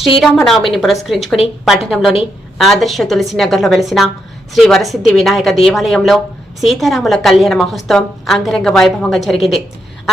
శ్రీరామనవమిని పురస్కరించుకుని పట్టణంలోని ఆదర్శ తులసి నగర్లో వెలిసిన శ్రీ వరసిద్ధి వినాయక దేవాలయంలో సీతారాముల కళ్యాణ మహోత్సవం అంగరంగ వైభవంగా జరిగింది.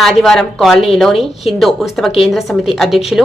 ఆదివారం కాలనీలోని హిందూ ఉత్సవ కేంద్ర సమితి అధ్యక్షులు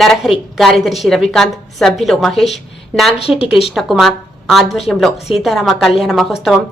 నరహరి కార్యదర్శి రవికాంత్ సభ్యులు మహేష్ నాగిశెట్టి కృష్ణకుమార్ ఆధ్వర్యంలో సీతారామ కళ్యాణ మహోత్సవం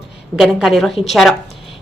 ఘనంగా నిర్వహించారు.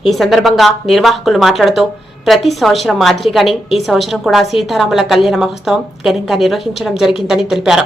ఈ సందర్భంగా నిర్వాహకులు మాట్లాడుతూ ప్రతి సంవత్సరం మాదిరిగానే ఈ సంవత్సరం కూడా సీతారాముల కళ్యాణ మహోత్సవం ఘనంగా నిర్వహించడం జరిగిందని తెలిపారు.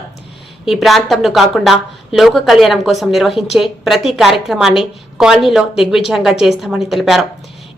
ఈ ప్రాంతంను కాకుండా లోక కళ్యాణం కోసం నిర్వహించే ప్రతి కార్యక్రమాన్ని కాలనీలో దిగ్విజయంగా చేస్తామని తెలిపారు.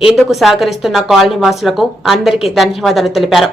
ఇందుకు సహకరిస్తున్న కాలనీ వాసులకు అందరికీ ధన్యవాదాలు తెలిపారు.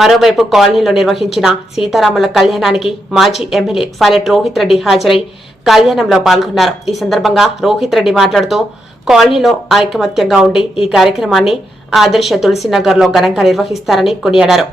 మరోవైపు కాలనీలో నిర్వహించిన సీతారాముల కళ్యాణానికి మాజీ ఎమ్మెల్యే ఫలెట్ రోహిత్ రెడ్డి హాజరై కళ్యాణంలో పాల్గొన్నారు. ఈ సందర్భంగా రోహిత్ రెడ్డి మాట్లాడుతూ కాలనీలో ఐకమత్యంగా ఉండి ఈ కార్యక్రమాన్ని ఆదర్శ తులసినగర్లో ఘనంగా నిర్వహిస్తారని కొనియాడారు.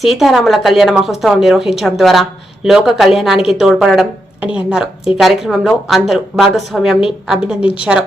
సీతారాముల కళ్యాణ మహోత్సవం నిర్వహించడం ద్వారా లోక కళ్యాణానికి తోడ్పడడం అని అన్నారు. ఈ కార్యక్రమంలో అందరూ భాగస్వామ్యాన్ని అభినందించారు.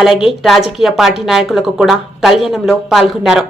అలాగే రాజకీయ పార్టీ నాయకులకు కూడా కళ్యాణంలో పాల్గొన్నారు.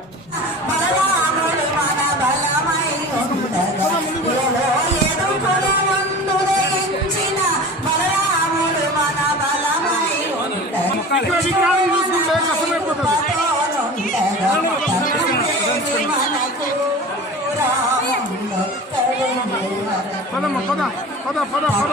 పదమ్మ పద పద పద పద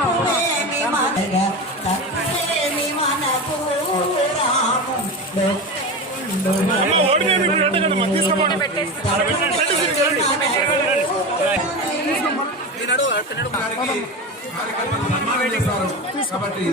కాబట్టి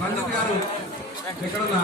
రంజిత్ గారు ఎక్కడున్నా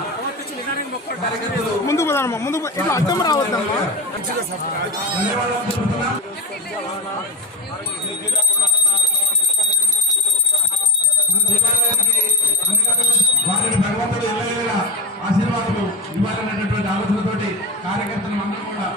ముందుకు పోదామమ్మా ముందుకు పో- ఇట్లా అడ్డం రావద్దమ్మా. వారిని భగవంతుడు ఎల్లవేళ ఆశీర్వాదాలు ఇవ్వాలనేటటువంటి ఆలోచనతోటి కార్యకర్తలు అందరూ కూడా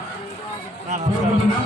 కోరుకుంటున్నాం.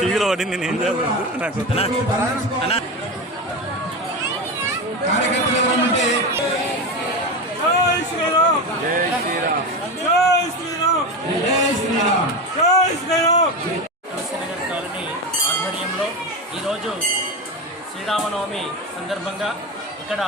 టీవీలో పడింది నేను నాకు కార్యకర్తలు ఏమంటే జై శ్రీరామ్. తులసినగర్ కాలనీ ఆధ్వర్యంలో ఈరోజు శ్రీరామనవమి సందర్భంగా ఇక్కడ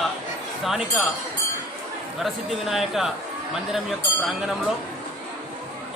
స్థానిక వరసిద్ధి వినాయక మందిరం యొక్క ప్రాంగణంలో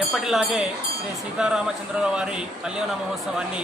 ఎప్పటిలాగే శ్రీ సీతారామచంద్రుల వారి కళ్యాణ మహోత్సవాన్ని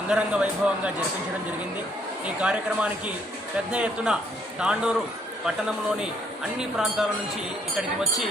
అంగరంగ వైభవంగా జరిపించడం జరిగింది. ఈ కార్యక్రమానికి పెద్ద ఎత్తున తాండూరు పట్టణంలోని అన్ని ప్రాంతాల నుంచి ఇక్కడికి వచ్చి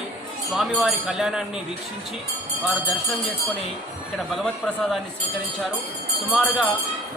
స్వామివారి కళ్యాణాన్ని వీక్షించి వారు దర్శనం చేసుకొని ఇక్కడ భగవత్ ప్రసాదాన్ని స్వీకరించారు. సుమారుగా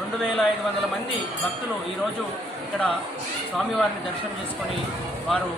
రెండు వేల ఐదు వందల మంది భక్తులు ఈరోజు ఇక్కడ స్వామివారిని దర్శనం చేసుకొని వారు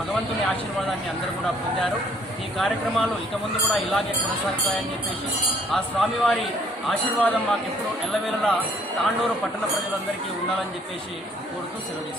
భగవంతుని ఆశీర్వాదాన్ని అందరూ కూడా పొందారు. ఈ కార్యక్రమాలు ఇక ముందు కూడా ఇలాగే కొనసాగుతాయని చెప్పేసి ఆ స్వామివారి ఆశీర్వాదం మాకు ఎప్పుడు ఎల్లవేళలా తాండూరు పట్టణ ప్రజలందరికీ ఉండాలని చెప్పేసి కోరుతూ సెలవు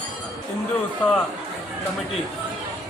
హిందూ ఉత్సవ కమిటీ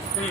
శ్రీ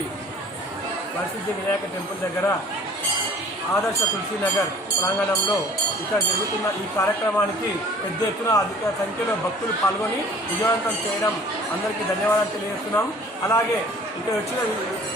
ప్రసిద్ధి వినాయక టెంపుల్ దగ్గర ఆదర్శ తులసీనగర్ ప్రాంగణంలో ఇక్కడ జరుగుతున్న ఈ కార్యక్రమానికి పెద్ద ఎత్తున అధిక సంఖ్యలో భక్తులు పాల్గొని విజయవంతం చేయడం అందరికీ ధన్యవాదాలు తెలియజేస్తున్నాం. అలాగే ఇక్కడ వచ్చిన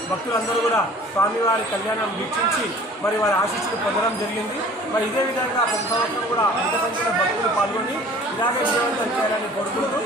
భక్తులందరూ కూడా స్వామివారి కళ్యాణం వీక్షించి మరి వారి ఆశీస్సులు పొందడం జరిగింది. మరి ఇదే విధంగా ప్రతి సంవత్సరం కూడా అధిక సంఖ్యలో భక్తులు పాల్గొని ఇలాగే విజయవంతం చేయాలని కోరుకుంటూ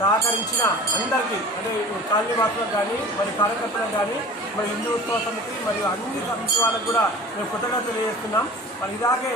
సహకరించిన అందరికీ అంటే కాలనీ వాసులకు కానీ మరి కార్యకర్తలకు కానీ మరి హిందూ ఉత్సవ సమితి మరియు అన్ని సమితి కూడా మేము కృతజ్ఞత తెలియజేస్తున్నాం. మరి ఇలాగే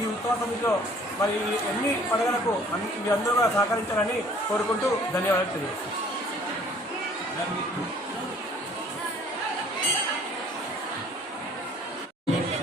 ఈ ఉత్సవ సమితిలో మరి ఎన్ని పండుగలకు అన్ని మీ అందరూ కూడా సహకరించాలని కోరుకుంటూ ధన్యవాదాలు తెలియజేస్తున్నాం.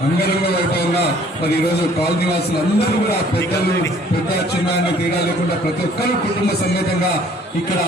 అందరూ కూడా మరి ఈరోజు కాలనీ వాసులు అందరూ కూడా పెద్దలు పెద్ద చిన్న తేడా లేకుండా ప్రతి ఒక్కరు కుటుంబ సమేతంగా ఇక్కడ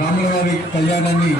రాముల వారి కళ్యాణాన్ని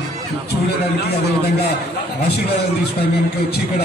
చూడడానికి అదేవిధంగా ఆశీర్వాదం తీసుకోవడానికి వచ్చి ఇక్కడ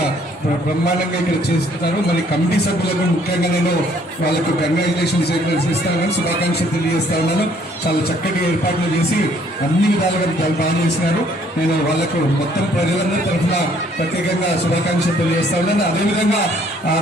బ్రహ్మాండంగా ఇక్కడ చేస్తారు. మరి కమిటీ సభ్యులకు ముఖ్యంగా నేను వాళ్ళకు కంగ్రాచులేషన్స్ ఇస్తాను శుభాకాంక్షలు తెలియజేస్తా ఉన్నాను. చాలా చక్కటి ఏర్పాట్లు చేసి అన్ని విధాలుగా బాగా చేసినారు. నేను వాళ్ళకు మొత్తం ప్రజలందరి తరఫున ప్రత్యేకంగా శుభాకాంక్షలు తెలియజేస్తా ఉన్నాను. అదేవిధంగా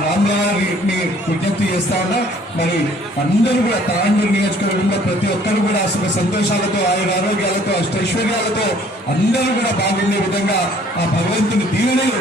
ఆ రామరావారిని విజ్ఞప్తి చేస్తా ఉన్నా మరి అందరూ కూడా తాండూరు నియోజకవర్గంలో ప్రతి ఒక్కరు కూడా అసలు సంతోషాలతో ఆయన ఆరోగ్యాలతో అష్టైశ్వర్యాలతో అందరూ కూడా బాగుండే విధంగా ఆ భగవంతుని దీవెనలు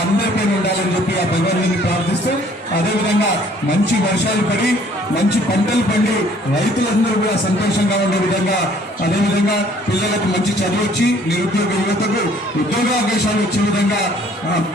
అందరిపైన ఉండాలని చెప్పి ఆ భగవంతుని ప్రార్థిస్తూ అదేవిధంగా మంచి వర్షాలు పడి మంచి పంటలు పండి రైతులందరూ కూడా సంతోషంగా ఉండే విధంగా అదేవిధంగా పిల్లలకు మంచి చదువు వచ్చి నిరుద్యోగ యువతకు ఉద్యోగావకాశాలు వచ్చే విధంగా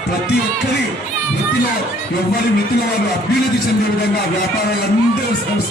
ప్రతి ఒక్కరి వృత్తిలో ఎవరి వృత్తిలో వారు అభ్యున్నతి చెందే విధంగా వ్యాపారాలన్నీ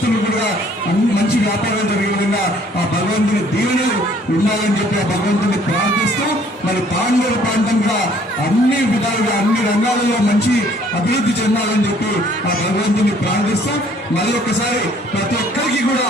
సంస్థలు కూడా అన్ని మంచి వ్యాపారం జరిగే విధంగా ఆ భగవంతుని దీవెనలు ఉండాలని చెప్పి ఆ భగవంతుని ప్రార్థిస్తూ మరి తాండూరు ప్రాంతం కూడా అన్ని విధాలుగా అన్ని రంగాలలో మంచి అభివృద్ధి చెందాలని చెప్పి ఆ భగవంతుని ప్రార్థిస్తూ మరి ఒక్కసారి ప్రతి ఒక్కరికి కూడా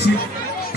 శ్రీ-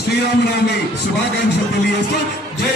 శ్రీరామనవమి శుభాకాంక్షలు తెలియజేస్తూ జై